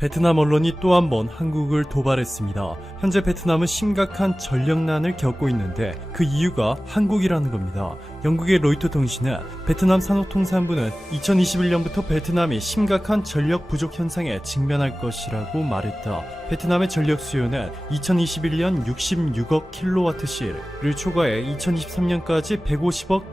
베트남 언론이 또 한 번 한국을 도발했습니다. 현재 베트남은 심각한 전력난을 겪고 있는데 그 이유가 한국이라는 겁니다. 영국의 로이터 통신은 베트남 산업통상부는 2021년부터 베트남이 심각한 전력 부족 현상에 직면할 것이라고 말했다. 베트남의 전력 수요는 2021년 66억 킬로와트시를 초과해 2023년까지 150억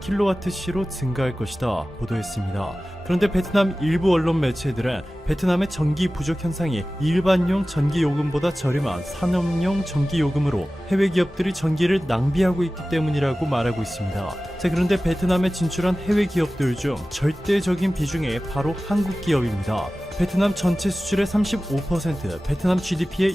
킬로와트시로 증가할 것이다 보도했습니다. 그런데 베트남 일부 언론 매체들은 베트남의 전기 부족 현상이 일반용 전기 요금보다 저렴한 산업용 전기 요금으로 해외 기업들이 전기를 낭비하고 있기 때문이라고 말하고 있습니다. 자, 그런데 베트남에 진출한 해외 기업들 중 절대적인 비중이 바로 한국 기업입니다. 베트남 전체 수출의 35%, 베트남 GDP의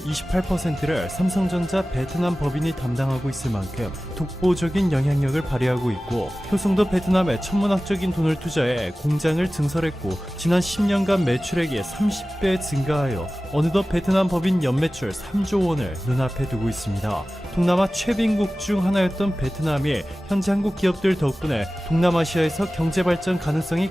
28%를 삼성전자 베트남 법인이 담당하고 있을 만큼 독보적인 영향력을 발휘하고 있고 효성도 베트남에 천문학적인 돈을 투자해 공장을 증설했고 지난 10년간 매출액이 30배 증가하여 어느덧 베트남 법인 연매출 3조 원을 눈앞에 두고 있습니다. 동남아 최빈국 중 하나였던 베트남이 현재 한국 기업들 덕분에 동남아시아에서 경제 발전 가능성이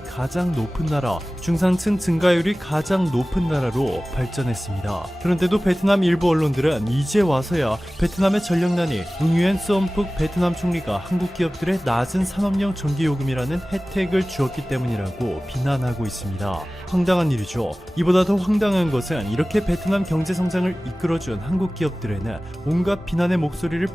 가장 높은 나라, 중산층 증가율이 가장 높은 나라로 발전했습니다. 그런데도 베트남 일부 언론들은 이제 와서야 베트남의 전력난이 웅유엔 썸푹 베트남 총리가 한국 기업들의 낮은 산업용 전기 요금이라는 혜택을 주었기 때문이라고 비난하고 있습니다. 황당한 일이죠. 이보다 더 황당한 것은 이렇게 베트남 경제 성장을 이끌어준 한국 기업들에는 온갖 비난의 목소리를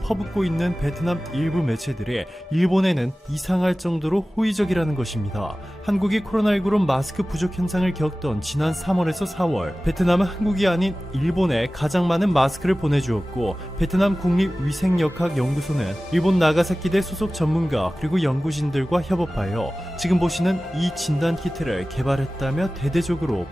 퍼붓고 있는 베트남 일부 매체들이 일본에는 이상할 정도로 호의적이라는 것입니다. 한국이 코로나19로 마스크 부족 현상을 겪던 지난 3월에서 4월, 베트남은 한국이 아닌 일본에 가장 많은 마스크를 보내주었고, 베트남 국립위생역학연구소는 일본 나가사키대 소속 전문가 그리고 연구진들과 협업하여 지금 보시는 이 진단 키트를 개발했다며 대대적으로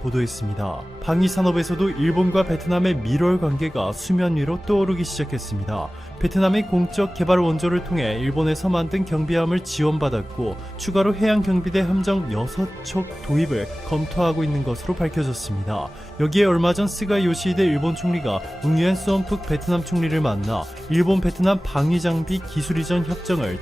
보도했습니다. 방위 산업에서도 일본과 베트남의 밀월 관계가 수면 위로 떠오르기 시작했습니다. 베트남이 공적 개발 원조를 통해 일본에서 만든 경비함을 지원받았고 추가로 해양 경비대 함정 6척 도입을 검토하고 있는 것으로 밝혀졌습니다. 여기에 얼마 전 스가 요시히데 일본 총리가 웅유엔 수원푹 베트남 총리를 만나 일본 베트남 방위 장비 기술 이전 협정을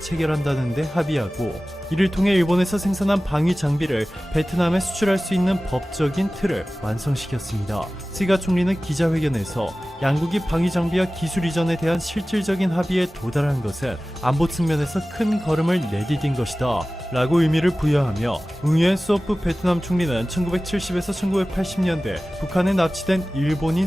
체결한다는 데 합의하고 이를 통해 일본에서 생산한 방위 장비를 베트남에 수출할 수 있는 법적인 틀을 완성시켰습니다. 스가 총리는 기자회견에서 양국이 방위 장비와 기술 이전에 대한 실질적인 합의에 도달한 것은 안보 측면에서 큰 걸음을 내디딘 것이다. 라고 의미를 부여하며 웅유엔 수어프 베트남 총리는 1970에서 1980년대 북한에 납치된 일본인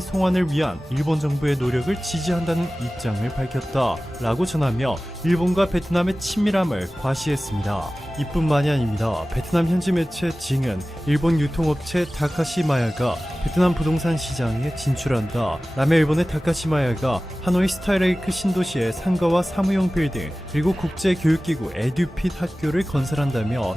송환을 위한 일본 정부의 노력을 지지한다는 입장을 밝혔다. 라고 전하며 일본과 베트남의 친밀함을 과시했습니다. 이뿐만이 아닙니다. 베트남 현지 매체 징은 일본 유통업체 다카시 마야가 베트남 부동산 시 장에 진출한다. 남해 일본의 다카시마야가 하노이 스타일레이크 신도시에 상가와 사무용 빌딩 그리고 국제 교육기구 에듀핏 학교를 건설한다며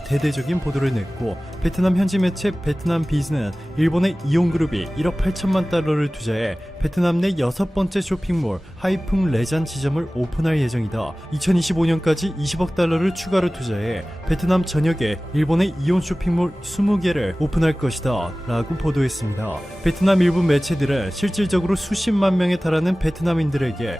대대적인 보도를 냈고 베트남 현지 매체 베트남 비즈는 일본의 이용그룹이 1억 8천만 달러를 투자해 베트남 내 여섯 번째 쇼핑몰 하이풍 레잔 지점을 오픈할 예정이다. 2025년까지 20억 달러를 추가로 투자해 베트남 전역에 일본의 이온 쇼핑몰 20개를 오픈할 것이다. 라고 보도했습니다. 베트남 일부 매체들은 실질적으로 수십만 명에 달하는 베트남인들에게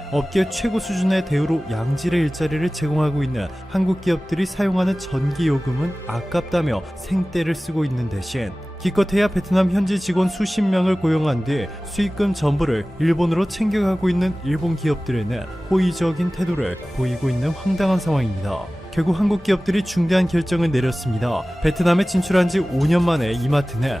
업계 최고 수준의 대우로 양질의 일자리를 제공하고 있는 한국 기업들이 사용하는 전기 요금은 아깝다며 생떼를 쓰고 있는 대신 기껏해야 베트남 현지 직원 수십 명을 고용한 뒤 수익금 전부를 일본으로 챙겨가고 있는 일본 기업들에는 호의적인 태도를 보이고 있는 황당한 상황입니다. 결국 한국 기업들이 중대한 결정을 내렸습니다. 베트남에 진출한 지 5년 만에 이마트는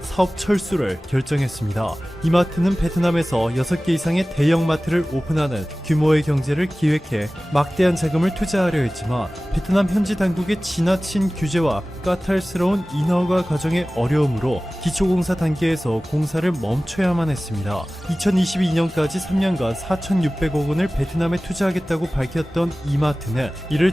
사업 철수를 결정했습니다. 이마트는 베트남에서 6개 이상의 대형 마트를 오픈하는 규모의 경제를 기획해 막대한 자금을 투자하려 했지만 베트남 현지 당국의 지나친 규제와 까탈스러운 인허가 과정의 어려움으로 기초공사 단계에서 공사를 멈춰야만 했습니다. 2022년까지 3년간 4,600억 원을 베트남에 투자하겠다고 밝혔던 이마트는 이를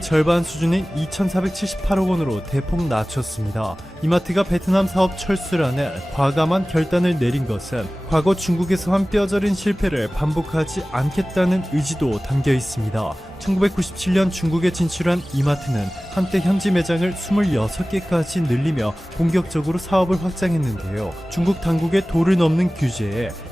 절반 수준 인 2,478억 원으로 대폭 낮췄습니다. 이마트가 베트남 사업 철수라는 과감한 결단을 내린 것은 과거 중국에서 한 뼈저린 실패를 반복하지 않겠다는 의지도 담겨 있습니다. 1997년 중국에 진출한 이마트는 한때 현지 매장을 26개까지 늘리며 본격적으로 사업을 확장했는데요. 중국 당국의 도를 넘는 규제에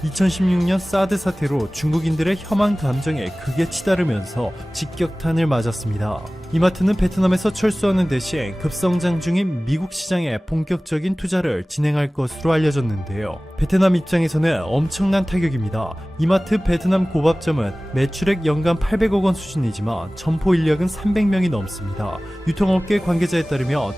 2016년 사드 사태로 중국인들의 혐한 감정에 극에 치달으면서 직격탄을 맞았습니다. 이마트는 베트남에서 철수하는 대신 급성장 중인 미국 시장에 본격적인 투자를 진행할 것으로 알려졌는데요. 베트남 입장에서는 엄청난 타격입니다. 이마트 베트남 고밥점은 매출액 연간 800억 원 수준이 지만 점포 인력은 300명이 넘습니다. 유통업계 관계자에 따르며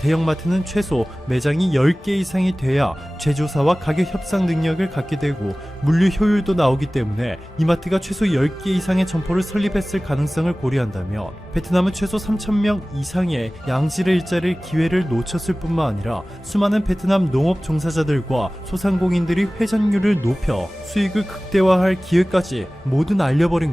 대형마트는 최소 매장이 10개 이상이 돼야 제조사와 가격 협상 능력을 갖게 되고 물류 효율도 나오기 때문에 이마트가 최소 10개 이상의 점포를 설립했을 가능성을 고려한다면 베트남은 최소 3,000명 이상의 양질의 일자리를 기회를 놓쳤을 뿐만 아니라 수많은 베트남 농업 종사자들과 소상공인들이 회전율을 높여 수익을 극대화할 기회까지 모두 날려버린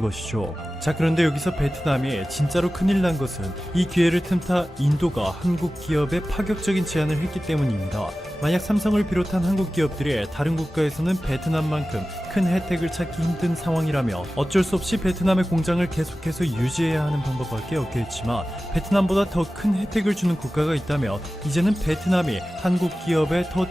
것이죠. 자 그런데 여기서 베트남이 진짜로 큰일 난 것은 이 기회를 틈타 인도가 한국 기업에 파격적인 제안을 했기 때문입니다. 만약 삼성을 비롯한 한국 기업들이 다른 국가에서는 베트남만큼 큰 혜택을 찾기 힘든 상황이라며 어쩔 수 없이 베트남의 공장을 계속해서 유지해야 하는 방법밖에 없겠지만 베트남보다 더 큰 혜택을 주는 국가가 있다면 이제는 베트남이 한국 기업에 더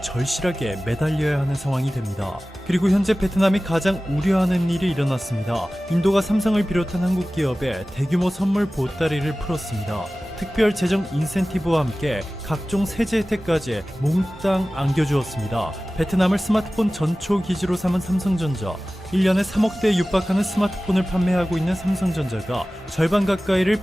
절실하게 매달려야 하는 상황이 됩니다. 그리고 현재 베트남이 가장 우려하는 일이 일어났습니다. 인도가 삼성을 비롯한 한국 기업에 대규모 선물 보따리를 풀었습니다. 특별 재정 인센티브와 함께 각종 세제 혜택까지 몽땅 안겨주었습니다. 베트남을 스마트폰 전초 기지로 삼은 삼성전자, 1년에 3억대에 육박하는 스마트폰을 판매하고 있는 삼성전자가 절반 가까이를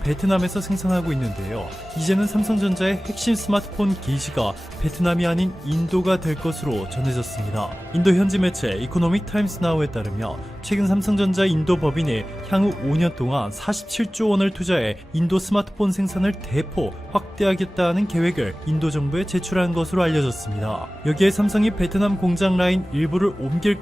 베트남에서 생산하고 있는데요. 이제는 삼성전자의 핵심 스마트폰 기지가 베트남이 아닌 인도가 될 것으로 전해졌습니다. 인도 현지 매체 이코노믹 타임스 나우에 따르면 최근 삼성전자 인도 법인이 향후 5년 동안 47조 원을 투자해 인도 스마트폰 생산을 대폭 확대하겠다는 계획을 인도 정부에 제출한 것으로 알려졌습니다. 여기에 삼성이 베트남 공장 라인 일부를 옮길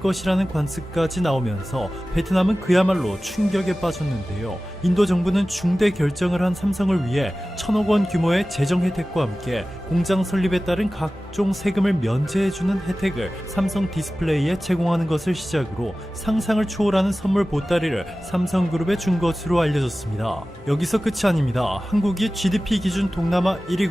것이라는 관측까지 나오면서 베트남은 그야말로 충격에 빠졌는데요. 인도 정부는 중대 결정을 한 삼성을 위해 천억 원 규모의 재정 혜택과 함께 공장 설립에 따른 각종 세금을 면제해주는 혜택을 삼성 디스플레이에 제공하는 것을 시작으로 상상을 초월하는 선물 보따리를 삼성그룹에 준 것으로 알려졌습니다. 여기서 끝이 아닙니다. 한국이 GDP 기준 동남아 1위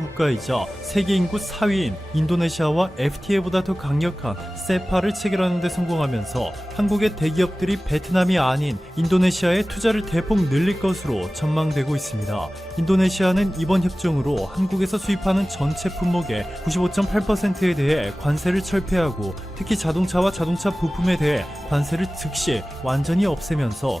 국가이자 세계 인구 4위인 인도네시아와 FTA보다 더 강력한 세파를 체결하는 데 성공하면서 한국의 대기업들이 베트남이 아닌 인도네시아에 투자를 대폭 늘릴 것으로 전망되고 있습니다. 인도네시아는 이번 협정으로 한국에서 수입하는 전체 품목의 95.8%에 대해 관세를 철폐하고 특히 자동차와 자동차 부품에 대해 관세를 즉시 완전히 없애면서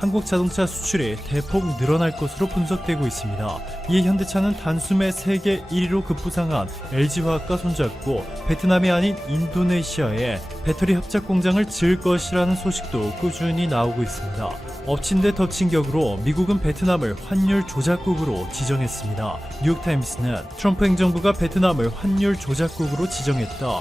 한국 자동차 수출이 대폭 늘어날 것으로 분석되고 있습니다. 이에 현대 차는 단숨에 세계 1위로 급부상한 LG화학과 손잡고 베트남이 아닌 인도네시아에 배터리 합작 공장을 지을 것이라는 소식도 꾸준히 나오고 있습니다. 엎친 데 덮친 격으로 미국은 베트남을 환율 조작국으로 지정했습니다. 뉴욕타임스는 트럼프 행정부가 베트남을 환율 조작국으로 지정했다.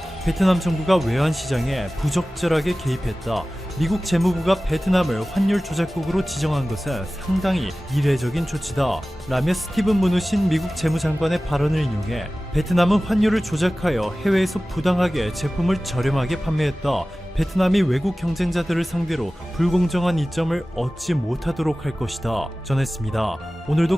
베트남 정부가 외환 시장에 부적절하게 개입했다. 미국 재무부가 베트남을 환율 조작국으로 지정한 것은 상당히 이례적인 조치다. 라며 스티븐 무누신 미국 재무장관의 발언을 인용해 베트남은 환율을 조작하여 해외에서 부당하게 제품을 저렴하게 판매 했다. 베트남이 외국 경쟁자들을 상대로 불공정한 이점을 얻지 못하도록 할 것이다. 전했습니다. 오늘도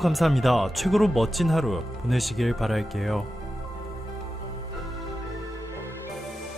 감사합니다. 최고로 멋진 하루 보내시길 바랄게요.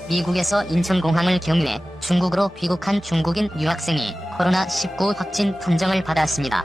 미국에서 인천공항을 경유해 중국으로 귀국한 중국인 유학생이 코로나19 확진 판정을 받았습니다.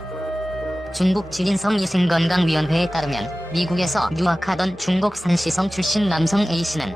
중국 지린성 위생건강위원회에 따르면 미국에서 유학하던 중국 산시성 출신 남성 A씨는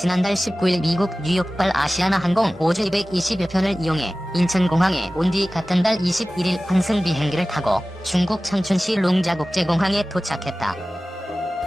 지난달 19일 미국 뉴욕발 아시아나 항공 오주 221편을 이용해 인천공항에 온 뒤 같은 달 21일 환승 비행기를 타고 중국 청춘시 롱자 국제공항에 도착했다.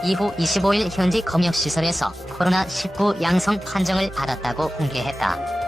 이후 25일 현지 검역시설에서 코로나19 양성 판정을 받았다고 공개했다.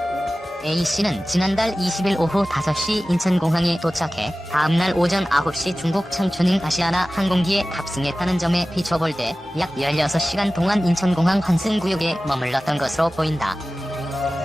A씨는 지난달 20일 오후 5시 인천공항에 도착해 다음날 오전 9시 중국 청춘행 아시아나 항공기에 탑승했다는 점에 비춰볼 때 약 16시간 동안 인천공항 환승구역에 머물렀던 것으로 보인다.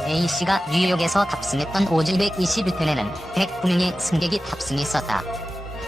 A씨가 뉴욕에서 탑승했던 오즈 221편에는 109명의 승객이 탑승했었다.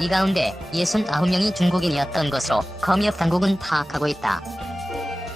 이 가운데 69명이 중국인이었던 것으로 검역 당국은 파악하고 있다.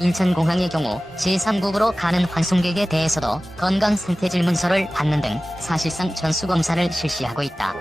인천공항의 경우 제3국으로 가는 환승객에 대해서도 건강 상태 질문서를 받는 등 사실상 전수검사를 실시하고 있다.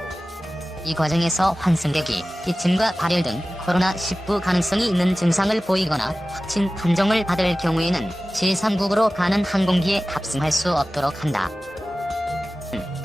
이 과정에서 환승객이 기침과 발열 등 코로나19 가능성이 있는 증상을 보이거나 확진 판정을 받을 경우에는 제3국으로 가는 항공기에 탑승할 수 없도록 한다.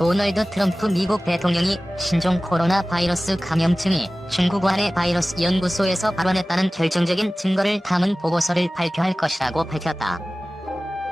도널드 트럼프 미국 대통령이 신종 코로나 바이러스 감염증이 중국 우한의 바이러스 연구소에서 발원했다는 결정적인 증거를 담은 보고서를 발표할 것이라고 밝혔다.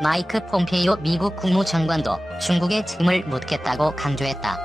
마이크 폼페이오 미국 국무장관도 중국의 책임을 묻겠다고 강조했다.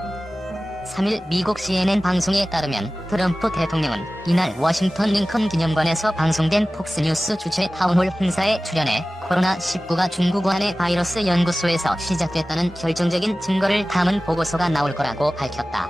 3일 미국 CNN 방송에 따르면 트럼프 대통령은 이날 워싱턴 링컨 기념관에서 방송된 폭스뉴스 주최 타운홀 행사에 출연해 코로나19가 중국 우한의 바이러스 연구소에서 시작됐다는 결정적인 증거를 담은 보고서가 나올 거라고 밝혔다.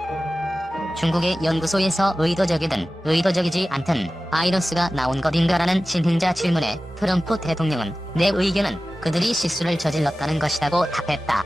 중국의 연구소에서 의도적이든 의도적이지 않든 바이러스가 나온 것인가라는 진행자 질문에 트럼프 대통령은 내 의견은 그들이 실수를 저질렀다는 것이라고 답했다.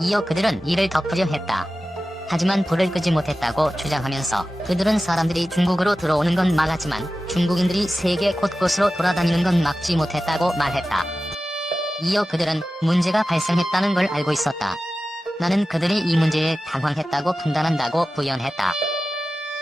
이어 그들은 이를 덮으려 했다. 하지만 불을 끄지 못했다고 주장하면서 그들은 사람들이 중국으로 들어오는 건 막았지만 중국인들이 세계 곳곳으로 돌아다니는 건 막지 못했다고 말했다. 이어 그들은 문제가 발생했다는 걸 알고 있었다. 나는 그들이 이 문제에 당황했다고 판단한다고 부연했다.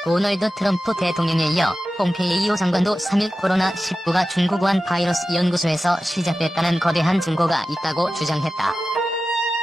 도널드 트럼프 대통령에 이어 폼페이오 장관도 3일 코로나19가 중국 우한 바이러스 연구소에서 시작됐다는 거대한 증거가 있다고 주장했다.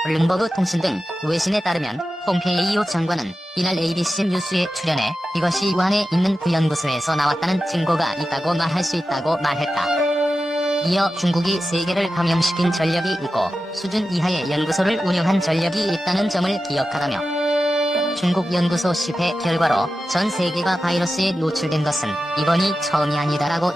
블룸버그 통신 등 외신에 따르면 폼페이오 장관은 이날 ABC 뉴스에 출연해 이것이 우한에 있는 그 연구소에서 나왔다는 증거가 있다고 말할 수 있다고 말했다. 이어 중국이 세계를 감염시킨 전력이 있고 수준 이하의 연구소를 운영한 전력이 있다는 점을 기억하라며 중국 연구소 실패 결과로 전 세계가 바이러스에 노출된 것은 이번이 처음이 아니다라고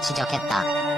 지적했다.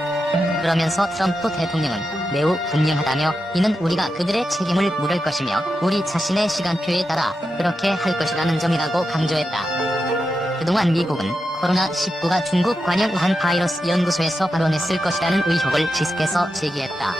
그러면서 트럼프 대통령은 매우 분명하다며 이는 우리가 그들의 책임을 물을 것이며 우리 자신의 시간표에 따라 그렇게 할 것이라는 점이라고 강조했다. 그동안 미국은 코로나19가 중국 관영 우한 바이러스 연구소에서 발원했을 것이라는 의혹을 지속해서 제기했다.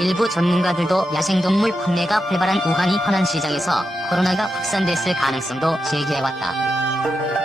일부 전문가들도 야생동물 판매가 활발한 우한이 현안 시장에서 코로나가 확산됐을 가능성도 제기해왔다.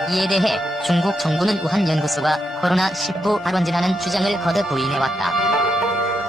이에 대해 중국 정부는 우한 연구소가 코로나19 발원지라는 주장을 거듭 부인해왔다.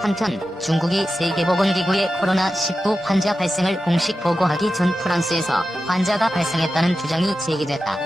한편 중국이 세계보건기구에 코로나19 환자 발생을 공식 보고하기 전 프랑스에서 환자가 발생했다는 주장이 제기됐다.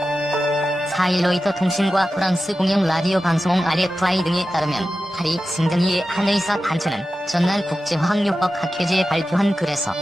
4일 로이터 통신과 프랑스 공영 라디오 방송 RFI 등에 따르면 파리 승전이의 한 의사 단체는 전날 국제화학요법 학회지에 발표한 글에서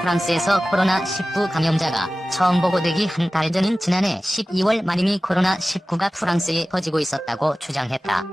프랑스에서 코로나19 감염자가 처음 보고되기 한 달 전인 지난해 12월 말 이미 코로나19가 프랑스에 퍼지고 있었다고 주장했다.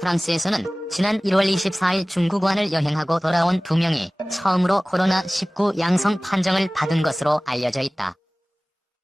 프랑스에서는 지난 1월 24일 중국 완을 여행하고 돌아온 두 명이 처음으로 코로나19 양성 판정을 받은 것으로 알려져 있다.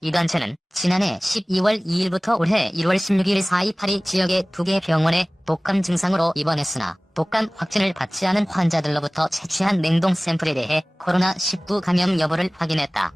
이 단체는 지난해 12월 2일부터 올해 1월 16일 사이 파리 지역의 두 개 병원에 독감 증상으로 입원했으나 독감 확진을 받지 않은 환자들로부터 채취한 냉동 샘플에 대해 코로나19 감염 여부를 확인했다.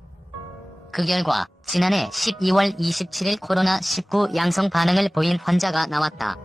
그 결과 지난해 12월 27일 코로나19 양성 반응을 보인 환자가 나왔다.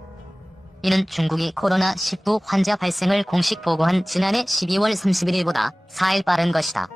이는 중국이 코로나19 환자 발생을 공식 보고한 지난해 12월 31일보다 4일 빠른 것이다.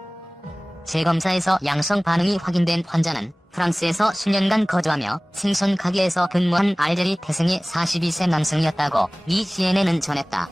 재검사에서 양성 반응이 확인된 환자는 프랑스에서 10년간 거주하며 생선 가게에서 근무한 알제리 태생의 42세 남성이었다고 미 CNN은 전했다.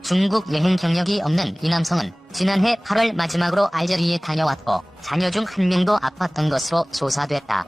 중국 여행 경력이 없는 이 남성은 지난해 8월 마지막으로 알제리에 다녀왔고 자녀 중 한 명도 아팠던 것으로 조사됐다.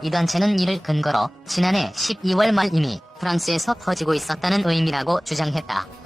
이 단체는 이를 근거로 지난해 12월 말 이미 프랑스에서 퍼지고 있었다는 의미라고 주장했다.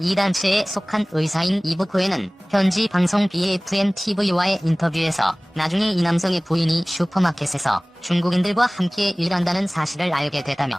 이 단체에 속한 의사인 이부코에는 현지 방송 BFM TV와의 인터뷰에서 나중에 이 남성의 부인이 슈퍼마켓에서 중국인들과 함께 일한다는 사실을 알게 되다며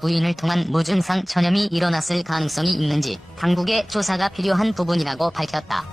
부인을 통한 무증상 전염이 일어났을 가능성이 있는지 당국의 조사가 필요한 부분이라고 밝혔다.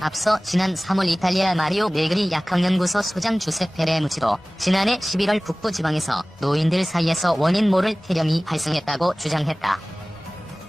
앞서 지난 3월 이탈리아 마리오 네그리 약학연구소 소장 주세페 레무치도 지난해 11월 북부 지방에서 노인들 사이에서 원인 모를 폐렴이 발생했다고 주장했다.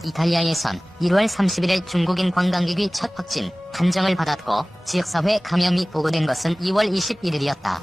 이탈리아에선 1월 31일 중국인 관광객이 첫 확진 판정을 받았고 지역사회 감염이 보고된 것은 2월 21일이었다.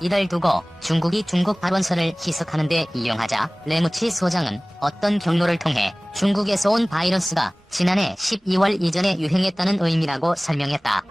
이를 두고 중국이 중국 발원서를 희석하는 데 이용하자 레무치 소장은 어떤 경로를 통해 중국에서 온 바이러스가 지난해 12월 이전에 유행했다는 의미라고 설명했다.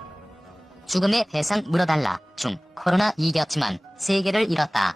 죽음의 배상 물어달라 중 코로나 이겼지만 세계를 잃었다.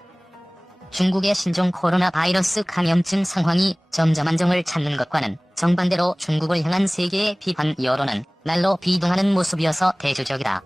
중국의 신종 코로나 바이러스 감염증 상황이 점점 안정을 찾는 것과는 정반대로 중국을 향한 세계의 비판 여론은 날로 비동하는 모습이어서 대조적이다.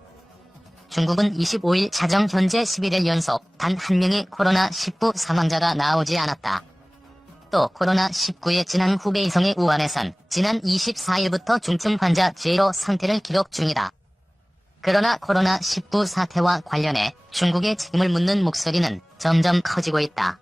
중국은 25일 자정 현재 11일 연속 단 한 명의 코로나19 사망자가 나오지 않았다. 또 코로나19에 지난 후베이성의 우한에선 지난 24일부터 중증 환자 제로 상태를 기록 중이다. 그러나 코로나19 사태와 관련해 중국의 책임을 묻는 목소리는 점점 커지고 있다.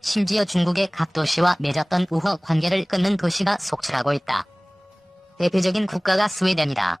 심지어 중국의 각 도시와 맺었던 우호 관계를 끊는 도시가 속출하고 있다. 대표적인 국가가 스웨덴이다.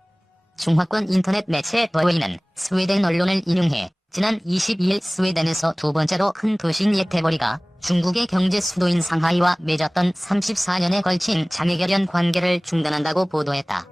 중화권 인터넷 매체 더웨이는 스웨덴 언론을 인용해 지난 22일 스웨덴에서 두 번째로 큰 도시인 예테보리가 중국의 경제 수도인 상하이와 맺었던 34년에 걸친 장애결연 관계를 중단한다고 보도했다.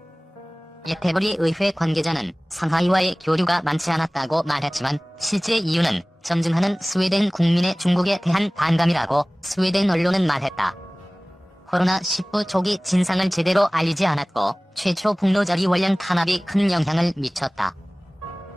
예테보리 의회 관계자는 상하이와의 교류가 많지 않았다고 말했지만 실제 이유는 점증하는 스웨덴 국민의 중국에 대한 반감이라고 스웨덴 언론은 말했다. 코로나19 초기 진상을 제대로 알리지 않았고 최초 폭로자리 원령 탄압이 큰 영향을 미쳤다.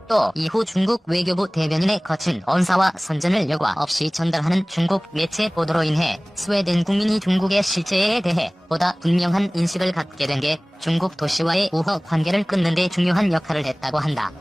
또 이후 중국 외교부 대변인의 거친 언사와 선전을 여과 없이 전달하는 중국 매체 보도로 인해 스웨덴 국민이 중국의 실체에 대해 보다 분명한 인식을 갖게 된 게 중국 도시와의 우호 관계를 끊는 데 중요한 역할을 했다고 한다.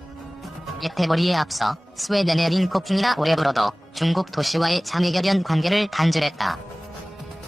예테보리에 앞서 스웨덴의 링코핑이나 오레브로도 중국 도시와의 장애결연 관계를 단절했다.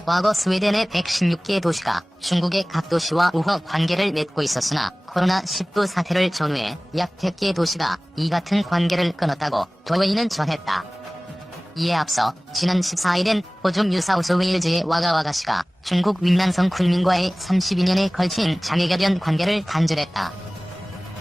과거 스웨덴의 116개 도시가 중국의 각 도시와 우호 관계를 맺고 있었으나 코로나19 사태를 전후해 약 100개 도시가 이 같은 관계를 끊었다고 도웨이는 전했다. 이에 앞서 지난 14일엔 호주 뉴사우스 웨일즈의 와가와가시가 중국 윈난성 군민과의 32년에 걸친 장애결연 관계를 단절했다.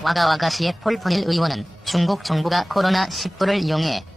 와가와가시의 폴포닐 의원은 중국 정부가 코로나19를 이용해